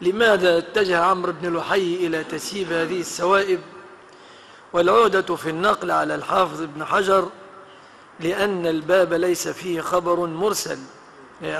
لماذا اتجه عمرو بن لحي إلى تسييب هذه السوائب؟ والعودة في النقل على الحافظ ابن حجر لأن الباب ليس فيه خبر مرسل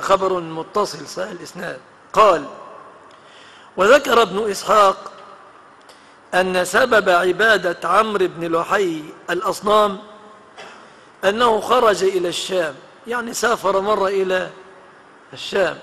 خبر متصل صحيح الإسناد. قال وذكر ابن إسحاق أن سبب عبادة عمرو بن لحي الأصنام أنه خرج إلى الشام يعني سافر مرة إلى الشام.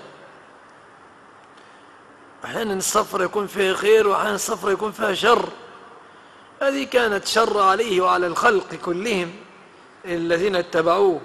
أحيانا السفر يكون فيه خير وأحيانا السفر يكون فيها شر. هذه كانت شر عليه وعلى الخلق كلهم الذين اتبعوه.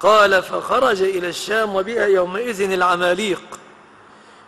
قال فخرج إلى الشام وبها يومئذ العماليق.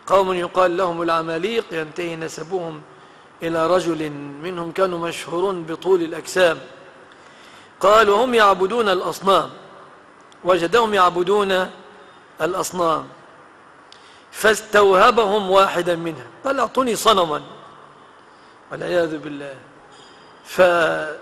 قوم يقال لهم العماليق ينتهي نسبهم إلى رجل منهم كانوا مشهورون بطول الأجسام. قالوا هم يعبدون الأصنام. وجدهم يعبدون الأصنام. فاستوهبهم واحدا منها قال أعطوني صنما. والعياذ بالله. فجاء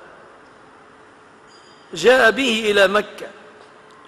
به إلى مكة.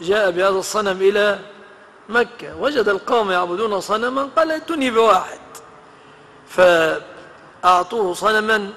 جاء بهذا الصنم إلى مكة. وجد القوم يعبدون صنما. قال ائتني بواحد. فأعطوه صنما.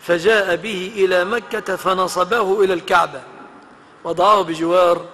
فجاء به إلى مكة فنصبه إلى الكعبة. وضعه بجوار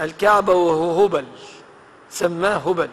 الكعبة وهو هبل. سماه هبل.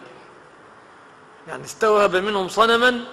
يعني استوهب منهم صنما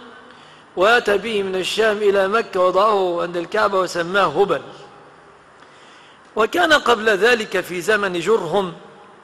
وأتى به من الشام إلى مكة وضعه عند الكعبة وسماه هبل. وكان قبل ذلك في زمن جرهم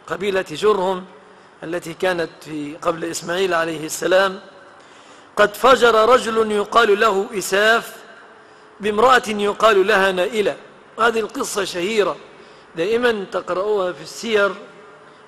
قبيلة جرهم التي كانت في قبل إسماعيل عليه السلام قد فجر رجل يقال له إساف بامرأة يقال لها نائلة. هذه القصة شهيرة دائما تقرأوها في السير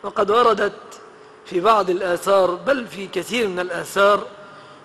وقد وردت في بعض الآثار بل في كثير من الآثار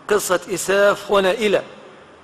قصة إساف ونائلة.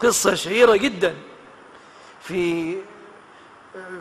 قصة شهيرة جدا. في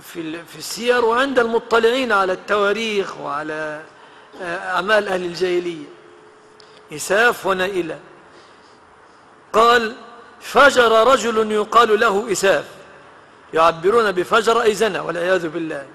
في في السير وعند المطلعين على التواريخ وعلى أعمال أهل الجاهلية. إساف ونائلة. قال فجر رجل يقال له إساف. يعبرون بفجر أي زنا والعياذ بالله.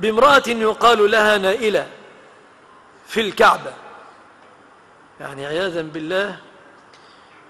بامرأة يقال لها نائلة. في الكعبة. يعني عياذا بالله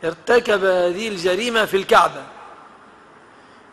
ارتكب هذه الجريمة في الكعبة.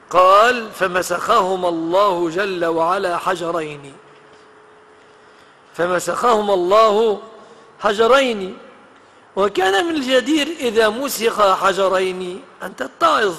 قال فمسخهما الله جل وعلا حجرين. فمسخهما الله حجرين. وكان من الجدير إذا مسخ حجرين. أن تتعظ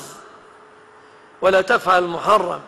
ولا تفعل محرم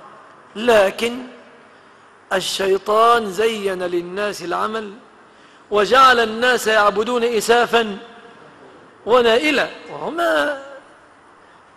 لكن الشيطان زين للناس العمل. وجعل الناس يعبدون إسافا ونائلة وهما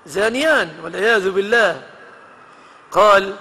زانيان والعياذ بالله. قال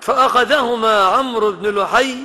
فأخذهما عمرو بن لحي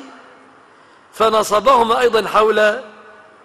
فنصبهما أيضا حول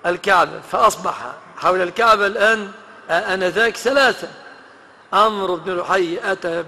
الكعبة فأصبح حول الكعبة الآن آنذاك ثلاثة. عمرو بن لحي أتى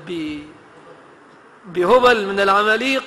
بهبل من العماليق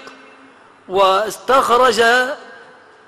واستخرج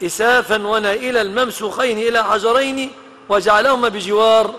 إسافا ونائلا الممسوخين إلى حجرين وجعلهما بجوار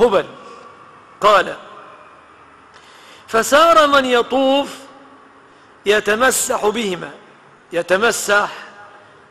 هبل. قال فسار من يطوف يتمسح بهما يتمسح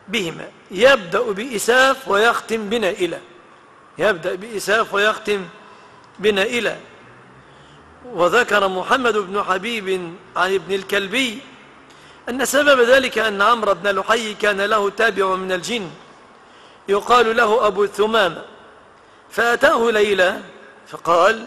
بهما. يبدأ بإساف ويختم بنائلة. يبدأ بإساف ويختم بنائلة. وذكر محمد بن حبيب عن ابن الكلبي أن سبب ذلك أن عمرو بن لحي كان له تابع من الجن. يقال له أبو ثمامة. فأتاه ليلى فقال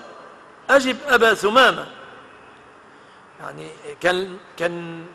أجب أبا ثمامة. يعني كان كان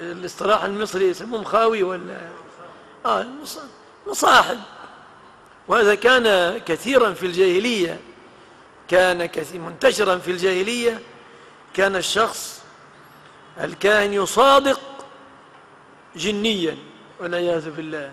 الاصطلاح المصري يسموه مخاوي ولا؟ آه مصاحب. وهذا كان كثيرا في الجاهلية. كان كثير منتشرا في الجاهلية. كان الشخص الكاهن يصادق جنيا والعياذ بالله.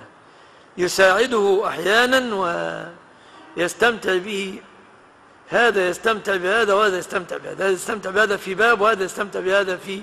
يساعده أحيانا ويستمتع به هذا يستمتع بهذا وهذا يستمتع بهذا هذا يستمتع بهذا في باب وهذا يستمتع بهذا في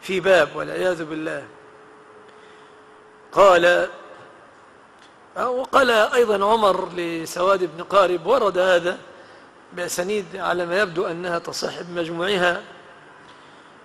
في باب والعياذ بالله. قال وقال أيضا عمر لسواد بن قارب ورد هذا بأسانيد على ما يبدو أنها تصح بمجموعها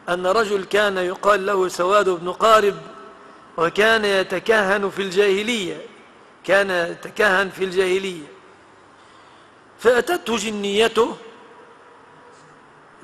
أن رجل كان يقال له سواد بن قارب وكان يتكهن في الجاهلية كان يتكهن في الجاهلية. فأتته جنيته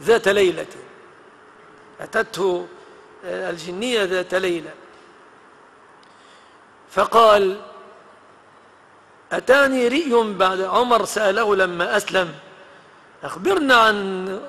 ذات ليلة. أتته الجنية ذات ليلة. فقال أتاني رئي بعد عمر؟ سأله لما أسلم. أخبرنا عن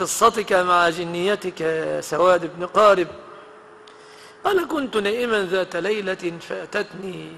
قصتك مع جنيتك سواد بن قارب. قال كنت نائما ذات ليلة فأتتني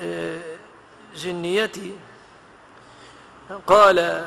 آه، جنيتي. قال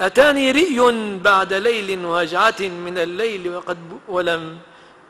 أتاني رئي بعد ليل وهجعة من الليل وقد ولم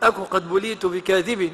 أكن قد بليت بكاذب.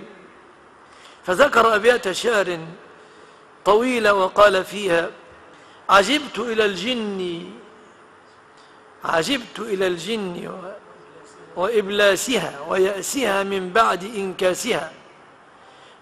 فذكر أبيات شعر طويلة وقال فيها عجبت إلى الجن عجبت إلى الجن وإبلاسها ويأسها من بعد إنكاسها.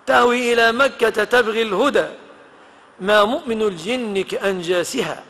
تهوي إلى مكة تبغي الهدى. ما مؤمن الجن كأنجاسها.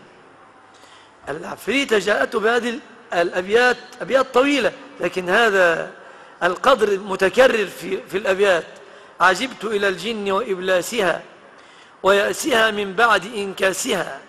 العفريتة جاءته بهذه الأبيات أبيات طويلة لكن هذا القدر متكرر في, في الأبيات. عجبت إلى الجن وإبلاسها ويأسها من بعد إنكاسها.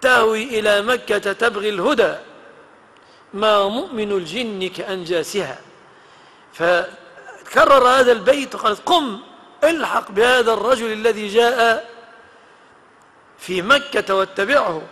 تهوي إلى مكة تبغي الهدى. ما مؤمن الجن كأنجاسها. فكرر هذا البيت وقال قم الحق بهذا الرجل الذي جاء في مكة واتبعه.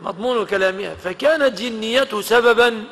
مضمون كلامها. فكانت جنيته سببا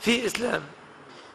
في إسلام.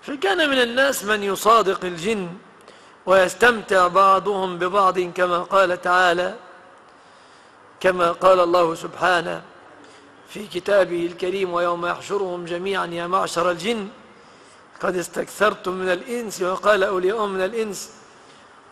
فكان من الناس من يصادق الجن ويستمتع بعضهم ببعض كما قال تعالى كما قال الله سبحانه في كتابه الكريم ويوم يحشرهم جميعا يا معشر الجن قد استكثرتم من الإنس وقال أولياء من الإنس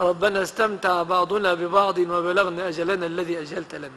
ربنا استمتع بعضنا ببعض وبلغنا أجلنا الذي أجلت لنا.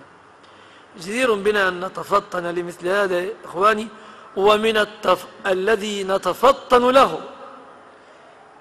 جدير بنا أن نتفطن لمثل هذا إخواني ومن التف... الذي نتفطن له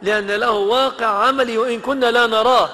لأن له واقع عملي وإن كنا لا نراه.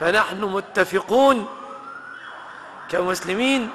فنحن متفقون كمسلمين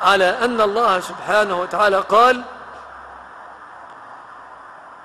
على أن الله سبحانه وتعالى قال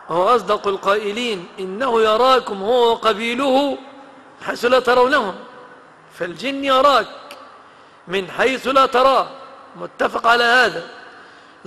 هو أصدق القائلين إنه يراكم هو وقبيله حيث لا ترونهم فالجن يراك من حيث لا تراه متفق على هذا.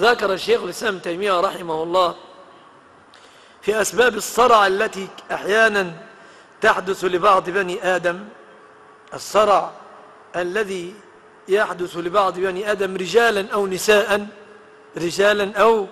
ذكر الشيخ الإسلام تيمية رحمه الله في أسباب الصرع التي أحيانا تحدث لبعض بني آدم الصرع الذي يحدث لبعض بني آدم رجالا أو نساء رجالا أو,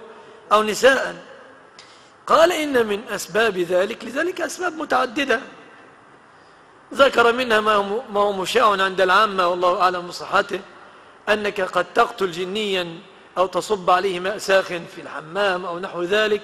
أو نساء. قال إن من أسباب ذلك لذلك أسباب متعددة. ذكر منها ما هو مشاع عند العامة والله أعلم بصحته أنك قد تقتل جنيا أو تصب عليه ماء ساخن في الحمام أو نحو ذلك.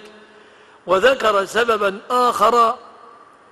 وذكر سببا آخر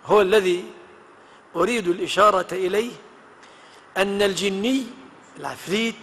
هو الذي أريد الإشارة إليه أن الجني العفريت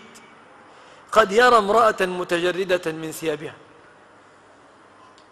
قد يرى امرأة متجردة من ثيابها.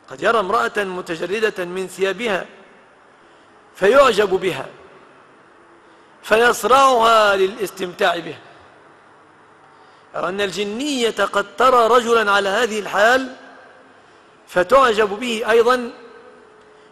قد يرى امرأة متجردة من ثيابها فيعجب بها فيصرعها للاستمتاع بها. أن الجنية قد ترى رجلا على هذه الحال فتعجب به أيضا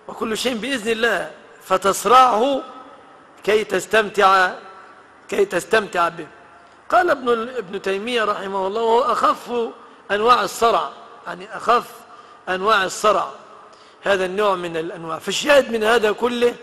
وكل شيء بإذن الله فتصرعه كي تستمتع كي تستمتع به. قال ابن ابن تيمية رحمه الله وهو أخف أنواع الصرع. يعني أخف أنواع الصرع. هذا النوع من الأنواع. فالشاهد من هذا كله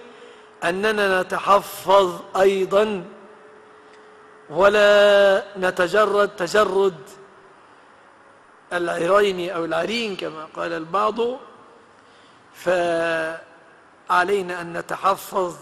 أننا نتحفظ أيضا ولا نتجرد تجرد العرين أو العرين كما قال البعض. فعلينا أن نتحفظ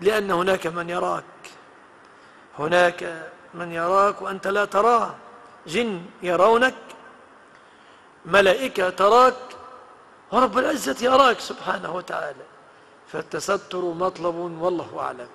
لأن هناك من يراك. هناك من يراك وأنت لا تراه. جن يرونك ملائكة تراك ورب العزة يراك سبحانه وتعالى. فالتستر مطلب والله أعلم.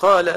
قال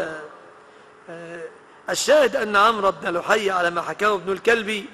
آه، الشاهد أن عمرو بن لحي على ما حكاه ابن الكلبي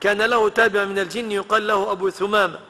كان له تابع من الجن يقال له أبو ثمامة.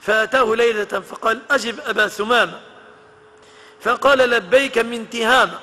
فأتاه ليلة فقال أجب أبا ثمامة. فقال لبيك من تهامة.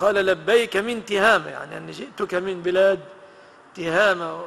قال لبيك من تهامة يعني أني جئتك من بلاد تهامة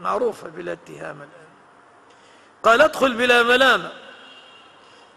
معروفة بلاد تهامة الآن. قال ادخل بلا ملامة.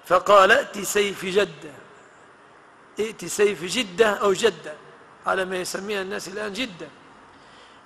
فقال ائت سيف جدة. ائت سيف جدة أو جدة على ما يسميها الناس الآن جدة.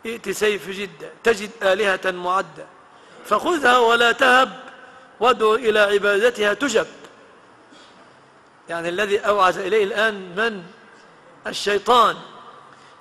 ائت سيف جدة تجد آلهة معدة. فخذها ولا تهب وادعو إلى عبادتها تجب. يعني الذي أوعز إليه الآن من الشيطان.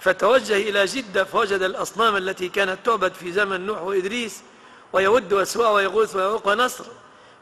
فتوجه إلى جدة فوجد الأصنام التي كانت تعبد في زمن نوح وإدريس ويود وسواع ويغوث ويعوق ونصر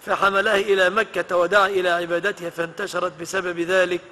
فحملها إلى مكة ودعا إلى عبادتها فانتشرت بسبب ذلك.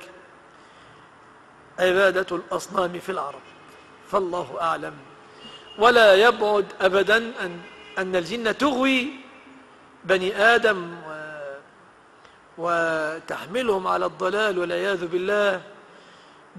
عبادة الأصنام في العرب. فالله أعلم. ولا يبعد أبدا أن, أن الجن تغوي بني آدم وتحملهم على الضلال والعياذ بالله.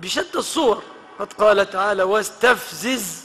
بشتى الصور. قد قال تعالى واستفزز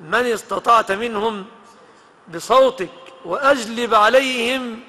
من استطعت منهم بصوتك وأجلب عليهم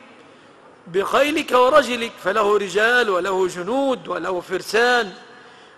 بخيلك ورجلك. فله رجال وله جنود وله فرسان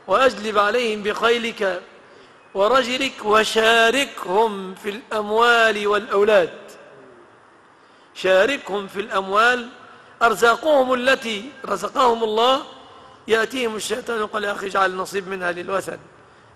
وأجلب عليهم بخيلك ورجلك وشاركهم في الأموال والأولاد. شاركهم في الأموال أرزاقهم التي رزقهم الله يأتيهم الشيطان وقال يا أخي اجعل نصيب منها للوثن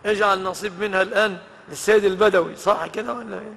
اجعل نصيب منها الآن للسيد البدوي صح كده ولا إيه؟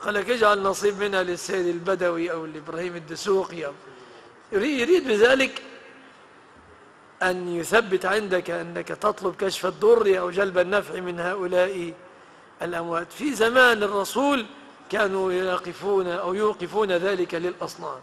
قال لك اجعل نصيب منها للسيد البدوي أو لإبراهيم الدسوقي. أو يريد بذلك أن يثبت عندك أنك تطلب كشف الضر أو جلب النفع من هؤلاء الأموات. في زمان الرسول كانوا يقفون أو يوقفون ذلك للأصنام.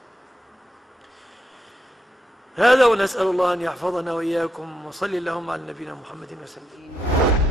هذا ونسأل الله أن يحفظنا وإياكم وصل اللهم على نبينا محمد وسلم.